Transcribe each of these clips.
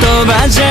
葉じゃ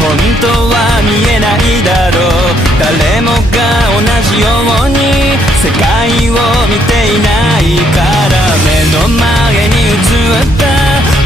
本当は見えないだろう。誰もが同じように世界を見ていないから目の前に映った。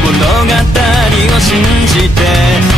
物語を信じて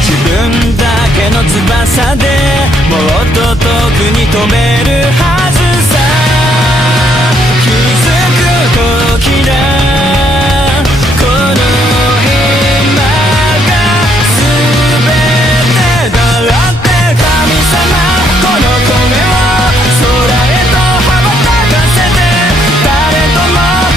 自分だけの翼でもっと遠くに飛べる。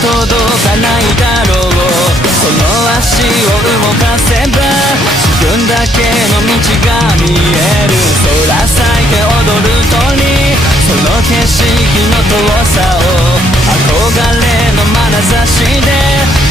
届かないだろう。その足を動かせば自分だけの道が見える。空咲いて踊る鳥その景色の遠さを。憧れの眼差しで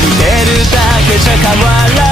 見てるだけじゃ変わらない。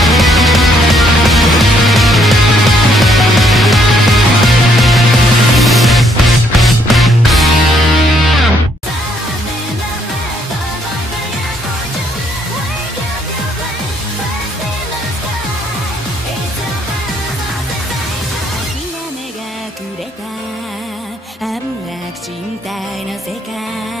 身体の世界。